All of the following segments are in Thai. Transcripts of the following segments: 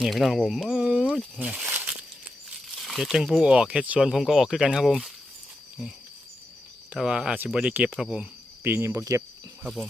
นี่พี่น้องครับผมเออเฮ็ดจังผู้ออกเฮ็ดสวนผมก็ออกคือกันครับผมแต่ว่าอาจสิบ่ได้เก็บครับผม ปีนี้บ่เก็บครับผม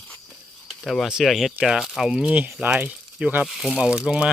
แต่ว่าเสื้อเฮ็ดก็เอามีหลายอยู่ครับ ผมเอาลงมา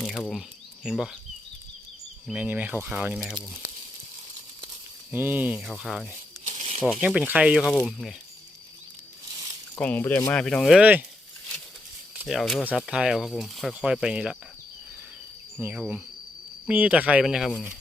นี่ครับผม เห็นบ่นี่ไหมนี่ไหมขาวๆนี่ไหมครับผม นี่ขาวๆนี่ออกยังเป็นไข่อยู่ครับผมนี่กล้องบ่ได้มาพี่น้องเอ้ยเดี๋ยวเอาโทรศัพท์ถ่ายเอาครับผม ค่อย ๆ ไปนี่ละ นี่ครับผม มีแต่ไข่มันนะครับผมนี่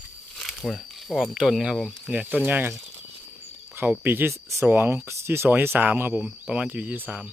โอ้ยอ้อมต้นนี่ครับผมเนี่ยต้นง่ายกันเขาปีที่สองที่สองที่สามครับผม ประมาณปีที่สาม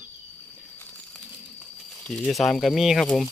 ปีที่สามก็มีครับผม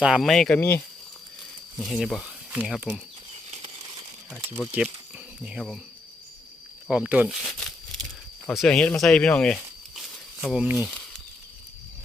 สามไม่ก็มีนี่เห็นไหมบ่นี่ครับผมอาจจะบ่เก็บนี่ครับผมอ้อมต้นเอาเสื้อเฮ็ดมาใส่พี่น้องเลยครับผมนี่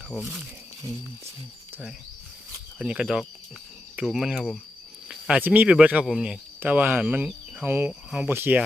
ครับผมอืมใส่อันนี้กระดอก จูบมันครับผม อาจจะมีไปเบิดครับผมเนี่ยแต่ว่าหันมันเฮาเฮาบเคีย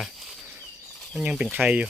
มันยังเป็นไข่อยู่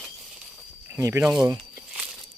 นี่พี่น้องเออ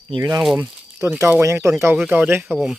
นี่พี่น้องครับผม ต้นเก่าก็ยังต้นเก่าคือเก่าเด้ครับผม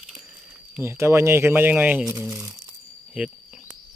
นี่ แต่ว่าใหญ่ขึ้นมาจังหน่อยนี่เฮ็ด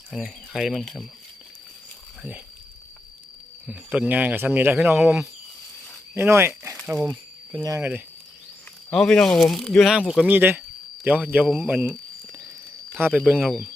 อันนี้ไข่มันครับอันนี้ต้นยางกับซ้ำนี่ได้พี่น้องครับผมนิดหน่อยครับผมต้นยางกันเลยเอาพี่น้องครับผมอยู่ทางผูกกระมีเด้เดี๋ยวเดี๋ยวผมมันพาไปเบิ้งครับผม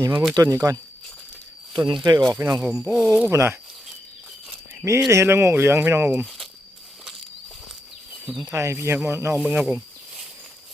นี่มาเบิ้งต้นนี้ก่อน ต้นมันเคยออกพี่น้องผมโอ้พุ่นน่ะมีแต่เห็ดละโงเหลืองพี่น้องครับผมผมถ่ายให้พี่น้องเบิ้งครับผม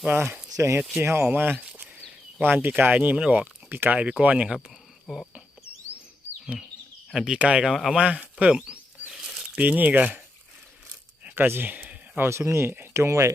ว่าเสียงเห็ดที่เขาออกมาวานปีกายนี่มันออกปีกายปีก้อนอย่างครับอันปีกายก็เอามาเพิ่ม ปีนี้ก็ก็จะเอาซุ้มนี่จงไว้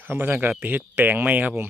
ทำมาทางกับไปเฮ็ดแปลงไม้ครับผม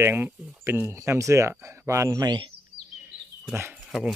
แปลงเป็นน้ำเสื้อวานไม้พูดนะครับผม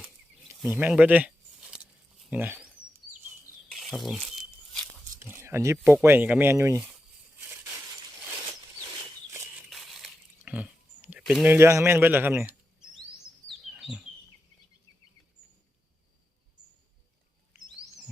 มีแม่นเบิดเลยนี่นะครับผมอันนี้ปกไว้นี่ก็แม่นอยู่นี่เป็นเรื่อเลี้ยงแม่นเบิดเหรอครับเนี่ย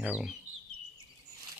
ครับผม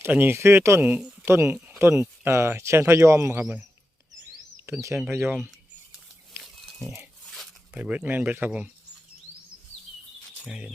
อันนี้คือต้นต้นต้นเอ่อแคนพยอมครับมันต้นแคนพยอม นี่ไปเบิดแมนเบิดครับผมเห็น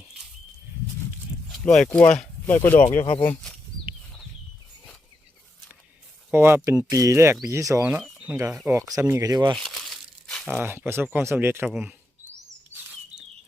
ลอยกลัวลอยกว่าดอกอยู่ครับผม เพราะว่าเป็นปีแรกปีที่สองเนาะมันก็ออกซ้ำนี้ก็ที่ว่าอ่าประสบความสำเร็จครับผม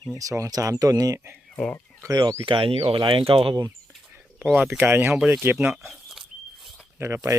นี่สองสามต้นนี้ออกเคยออกปีกายนี่ออกหลายอันเก่าครับผม เพราะว่าปีกายนี่เขาไม่ได้เก็บเนาะแล้วก็ไป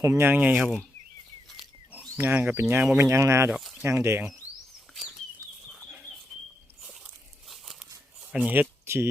ห่มยางไงครับผม ย่างก็เป็นย่างว่าเป็นย่างนาดอกย่างแดง อันนี้เฮ็ดขี้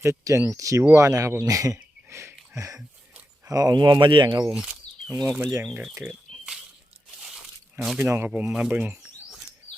เฮ็ดเจนขี้วัวนะครับผมนี่เขาเอางัวมาเลี้ยงครับผมเอางัวมาเลี้ยงก็เกิดเอาพี่น้องครับผมมาเบิ่ง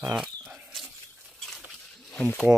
อ่าผมกอ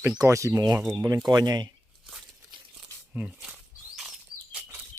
เป็นกอขี้หมูครับผมบ่เป็นกอใหญ่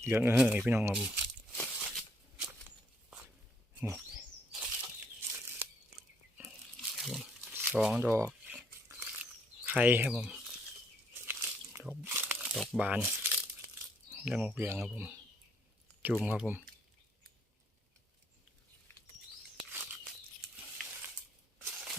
เหลืองเออพี่น้องครับผมนี่ สองดอกไข่ครับผมดอกดอกบานเรื่องเหลืองครับผม จุ่มครับผม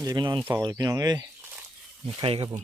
เดี๋ยวไปนอนเฝ้าเลยพี่น้องเอ้ยมีไข่ครับผม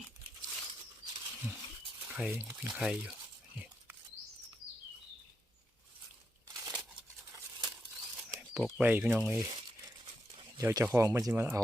ไข่เป็นไข่อยู่ปกไว้พี่น้องเลยเดี๋ยวจ้าของมันจะมาเอา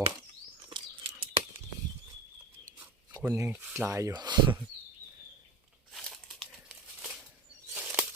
คนยังหลายอยู่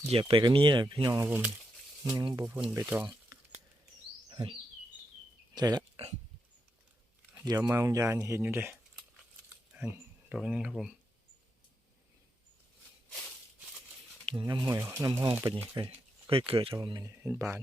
เหยียบไปก็มีแหละพี่น้องครับผมยังบพ่นไปตองใช่ละเดี๋ยวมาองยานเห็นอยู่เด้อันดอกนึงครับผมน้ำห้วยน้ำห้องไปนี่เคยเคยเกิดครับผมนี่เห็นบาน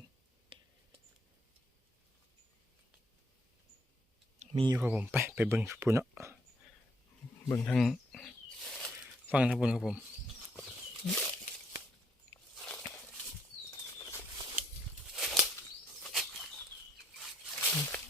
มีอยู่ครับผมไปไปเบิ่งปุ่นเนาะ เบิ่งทางฟังทางปุ่นครับผม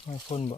มาคนบ่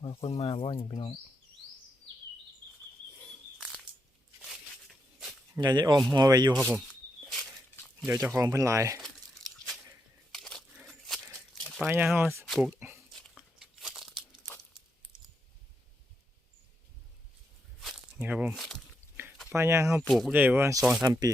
มาคนมาบ่อย่างพี่น้องอย่าจะอ้อมหัวไว้อยู่ครับผม เดี๋ยวจะของเพิ่นหลายป้ายยาเฮาปลูก นี่ครับผมป้ายางเขาปลูกได้ว่าสองสามปี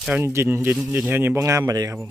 แถวนี้ดินดินดินแถวนี้บ่งามมาเลยครับผม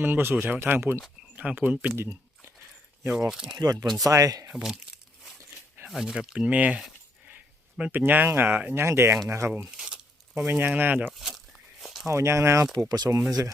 มันบ่สู่แถวทางพุ้นทางพุ้นเป็นดินเดี๋ยวออกย้อนบนทรายครับผม อันนี้ก็เป็นแม่ มันเป็นย่างอ่าย่างแดงนะครับผมเพราะไม่ย่างหน้าดอกเอาย่างหน้ามาปลูกผสมมันสิ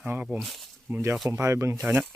เอาครับผมผมเดี๋ยวผมพาไปเบิ่งแถวนั้น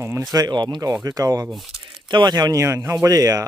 ของมันเคยออกมันก็ออกคือเก่าครับผม แต่ว่าแถวนี้เขาไม่ได้อะ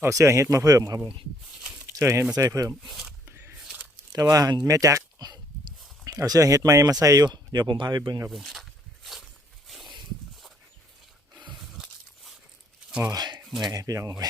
เอาเสื้อเฮ็ดมาเพิ่มครับผม เสื้อเฮ็ดมาใส่เพิ่ม แต่ว่าแม่จัก เอาเสื้อเฮ็ดใหม่มาใส่อยู่ เดี๋ยวผมพาไปเบิ่งครับผมโอ้ยเมื่อยพี่น้องไป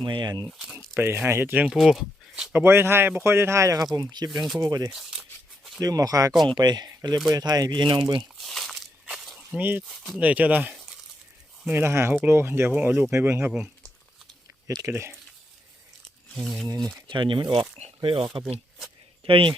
เมื่อยอันไปหาเฮ็ดเรื่องผู้ก็บ่ได้ถ่ายบ่ค่อยได้ถ่ายแล้วครับผมคลิปเรื่องผู้ก็ดิลืมเอาขากล้องไปก็เลยบ่ได้ถ่ายพี่น้องเบิ่ง มีได้เท่าละมือละหาหกโล เดี๋ยวผมเอารูปให้เบิ่งครับผมเฮ็ดก็ได้นี่นี่นี่ชาวนี้มันออกเคยออกครับผมชาวนี้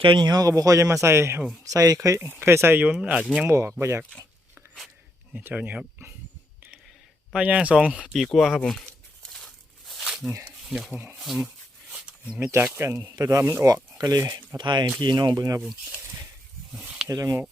ชาวนี้เขาก็บ่ค่อยจะมาใส่ผมใส่เคยเคยใส่อยู่มันอาจจะยังบอกบ่อยากนี่เจ้านี่ครับป้ายย่างสองปีกัวครับผมเดี๋ยวผมไม่จักกันเพราะว่ามันออกก็เลยมาทายพี่น้องเบิ่งครับผมเฮ็ดละงก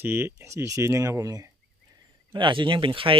สีอีกสีหนึ่งครับผมนี่มันอาจจะยังเป็นไข่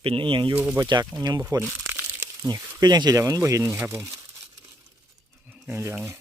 เป็นอย่างอยู่บจักยังบ่ผลนี่คือยังสีเหลืองมันบ่เห็นครับผมเหลืองๆนี่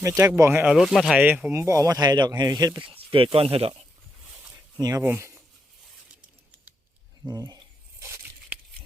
ไม่แจ็คบอกให้เอารถมาไถ ผมบอกเอามาไถดอกให้เฮ็ดเกิดก้อนเถอะดอก นี่ครับผม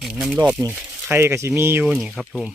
นี่น้ำรอบนี่ไข่กับชิมีอยู่นี่ครับผม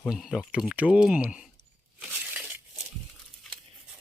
คุณดอกจุ่มจุ่มมุน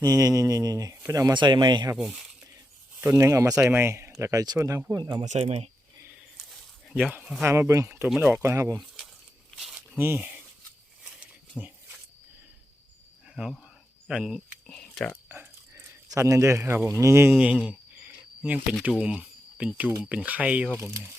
นี่นี่นี่นี่นี่นี่เพิ่นเอามาใส่ไหมครับผมต้นหนึ่งเอามาใส่ไหมแล้วก็ส่วนทางพุ่นเอามาใส่ไหมเดี๋ยวมาพามาเบิ้งตัวมันออกก่อนครับผม นี่นี่เอาอันจะสั้นนั่นเด้อครับผมนี่นี่นี่นี่ยังเป็นจูมเป็นจูมเป็นไข่ครับผมเนี่ย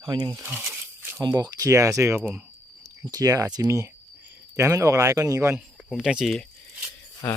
เขายังเขาบอกเคลียร์ซื้อครับผมเคลียร์อาจจะมี เดี๋ยวให้มันออกลายก้อนนี้ก่อน ผมจังสีอ่า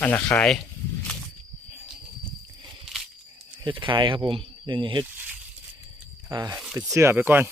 อันนะขายเฮ็ดขายครับผมเดี๋ยวนี้เฮ็ดอ่าเป็นเสื้อไปก่อน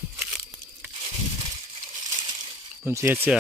ผมสิเฮ็ดเสื้อ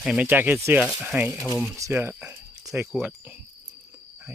ให้แม่จ้าเฮ็ดเสื้อให้ครับผมเสื้อใส่ขวดให้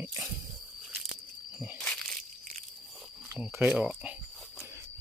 ผมเคยออก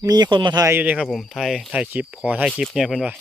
มีคนมาถ่ายอยู่ด้วยครับผมถ่ายถ่ายคลิปขอถ่ายคลิปเนี่ยเพื่อนว่า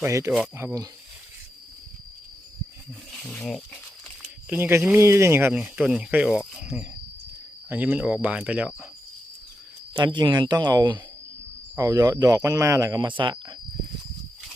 ว่าเฮ็ดออกครับผมโอ้ ตัวนี้ก็จะมีด้วยนี่ครับนี่ต้นเคยออกนี่อันนี้มันออกบานไปแล้ว ตามจริงมันต้องเอา เอาดอกมันมาแล้วก็มาสะ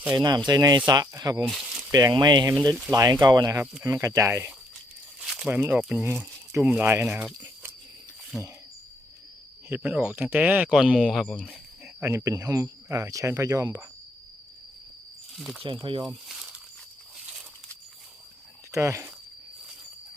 ใส่น้ำใส่ในสะครับ ผม แปลงไม่ให้มันได้หลายของเก่านะครับ ให้มันกระจายไว้มันออกเป็นจุ่มลายนะครับ นี่เห็ดมันออกตั้งแต่ก่อนหมูครับผม อันนี้เป็นห้องอ่าแชนพยอมบ่เป็นแชนพยอม ก็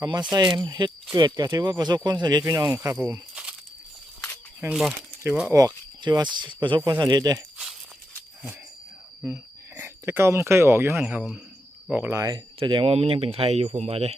เอามาใส่เฮ็ดเกิดก็ถือว่าประสบความสำเร็จพี่น้องครับผมแม่นบ่ถือว่าออกถือว่าประสบความสำเร็จเด้อะอืมแต่เก่ามันเคยออกอยู่หันครับผมออกหลายแสดงว่ามันยังเป็นใครอยู่ผมว่าได้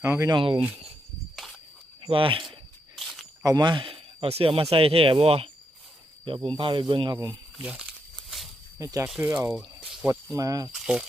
เอาพี่น้องครับผม ว่า เอามา เอาเสื้อมาใส่แท่บ่เดี๋ยวผมพาไปเบิ้งครับผมเดี๋ยวไม่จักคือเอาฟดมาปก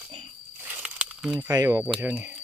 มันใครออกบ่เท่านี้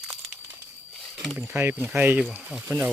เป็นใครเป็นใครอยู่เอาเพิ่นเอา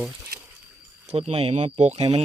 ฟดใหม่มาปกให้มัน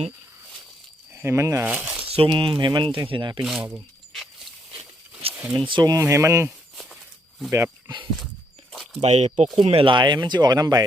ให้มันอะซุ่มให้มันจังสินะพี่น้องผมให้มันซุ่มให้มันแบบใบปกคลุมไม่หลาย มันสิออกน้ำใบ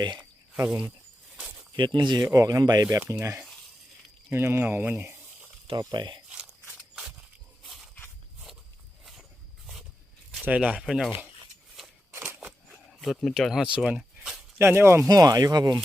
ครับผมเฮ็ดมันสิออกน้ำใบแบบนี้นะอยู่น้ำเงามันนี่ต่อไปใส่ละเพื่อนเอารถมันจอดฮอดสวน ย่านี้อ้อมหัวอยู่ครับผม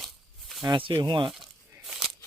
อาซื้อหัว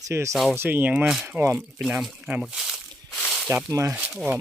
ซื้อเสาซื้ออียงมาอ้อมเป็นน้ำน้ำมาจับมาอ้อม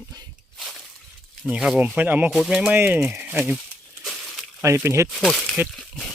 นี่ครับผมเพิ่นเอามาขุดไม่ไม่อันนี้อันนี้เป็นเห็ดพวกเห็ด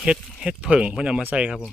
เห็ดเห็ดเผิงเพิ่นเอามาใส่ครับผม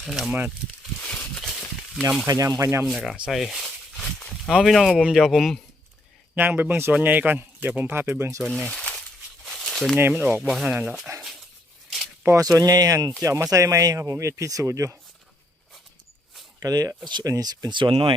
เพิ่นเอามายำขยำขยำนะก็ใส่เอาพี่น้องครับผมเดี๋ยวผมย่างไปเบิ่งสวนไงก่อนเดี๋ยวผมพาไปเบิ่งสวนไงส่วนใหญ่มันออกบ่เท่านั้นละ ปอส่วนใหญ่หันจะเอามาใส่ไหมครับผมเอ็ดพิสูจน์อยู่ ก็เลยอันนี้เป็นส่วนน้อย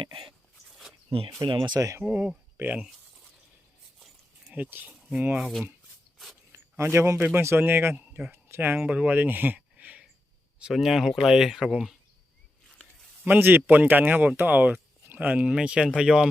นี่เพิ่นเอามาใส่โอ้เปลี่ยนเฮ็ดงัวครับผมเอาเดี๋ยวผมไปเบิ่งสวนใหญ่ก่อนเดี๋ยวจ้างบรัวได้นี่สวนยางหกไรครับผม มันสิปนกันครับผมต้องเอาอันไม่แค้นพยอม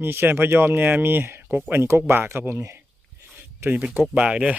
มีแค้นพยอมเนี่ยมีกกอันกกบากครับผมนี่ตัวนี้เป็นกกบากเด้อ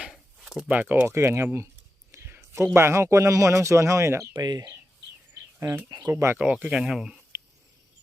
กกบากก็ออกคือกันครับผม กกบากเฮากวนน้ำหัวน้ำสวนเฮานี่แหละไปกกบากก็ออกคือกันครับผม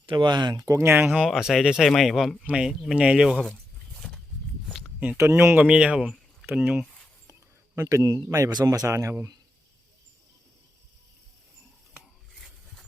แต่ว่ากกยางเฮาอาศัยได้ใส่ไม้เพราะไม้มันใหญ่เร็วครับผมนี่ต้นยุงก็มีนะครับผมต้นยุง มันเป็นไม้ผสมผสานครับผม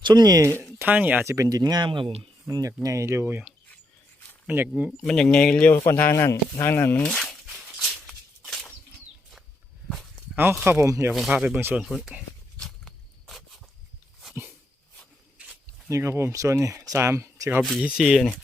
ซุ้มนี้ท่านี้อาจจะเป็นดินงามครับผม มันอยากใหญ่เร็วอยู่ มันอยากมันอยากใหญ่เร็วกว่าทางนั้นทางนั้นมัน เอาครับผม เดี๋ยวผมพาไปเบิ่งสวนพุ่นนี่ครับผมส่วนนี้สามสิเขาปีที่สี่นี่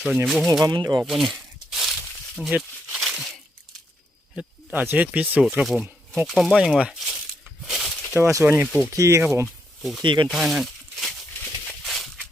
ส่วนนี้พวกหัวามันออกวะนี่มันเฮ็ดอาจจะเฮ็ดพิษสูตรครับผมหกความว่ายังวะแต่ว่าส่วนนี้ปลูกที่ครับผมปลูกที่กันท่านั้น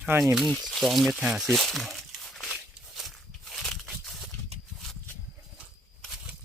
ท่านี้มันสองเมตรห้าสิบ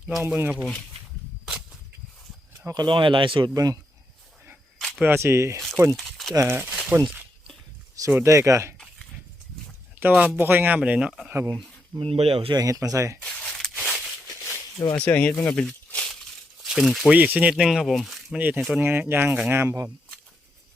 ลองเบิ้งครับผม เขาก็ลองหลายๆสูตรเบิ้งเพื่อสิคนเอ่อคนสูตรได้กะแต่ว่าบ่ค่อยงามปานใดเนาะครับผมมันบ่ได้เอาเชือเฮ็ดมาใส่หรือว่าเสื้อเฮ็ดมันก็เป็นเป็นปุ๋ยอีกชนิดหนึงครับผม มันเอ็ดให้ต้นยางกับงามพร้อม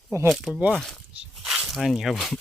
โอ้หกปุ๋ยว่าท่านี้ครับผม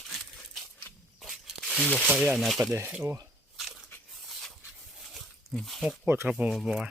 มันบอกค่อยอันนั้นปัดเลยโอ้หกโคตรครับผมบอกว่า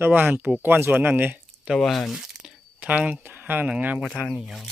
แต่ว่าหันปลูกก้อนสวนนั่นเนี่ยแต่ว่าหันทางทางหนังงามก็ทางนี้ครับ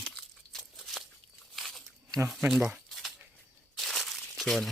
เนาะแมันบอส่วน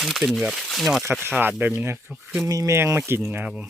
มันเป็นแบบยอดขาดขาดแบบนี้นะคือมีแมงมากินนะครับผม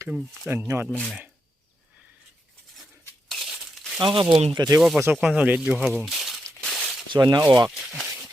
คืออันยอดมันนะเอาครับผมก็ถือว่าประสบความสำเร็จอยู่ครับผม ส่วนหน้าออก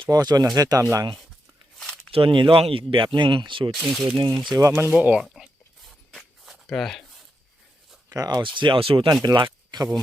เพราะส่วนหน้าใส่ตามหลังส่วนนี้ร่องอีกแบบหนึ่งสูตรอีกสูตรหนึ่งถือว่ามันบ่ออก ก็ก็เอาสิเอาสูตรนั่นเป็นหลักครับผม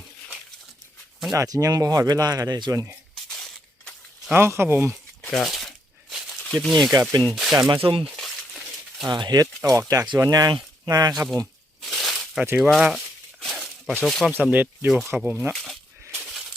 มันอาจจะยังบ่หอดเวลาก็ได้ส่วนนี้เอาครับผมก็คลิปนี้ก็เป็นการมาส้มอ่าเฮ็ดออกจากสวนยางหน้าครับผม ก็ถือว่าประสบความสำเร็จอยู่ครับผมเนาะ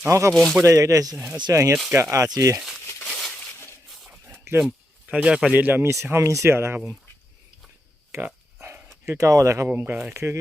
เอาครับผมผู้ใดอยากได้เสื้อเฮ็ดก็อาจจะเริ่มทยอยผลิตแล้วมีเขามีเสื้อแล้วครับผม คือเก่าแหละครับผมก็คือ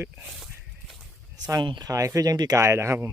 สร้างขายคือยังปีกายแหละครับผม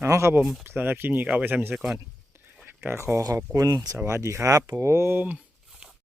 เอาครับผมสำหรับคลิปนี้เอาไปทำมิสก่อนก็ขอขอบคุณสวัสดีครับผม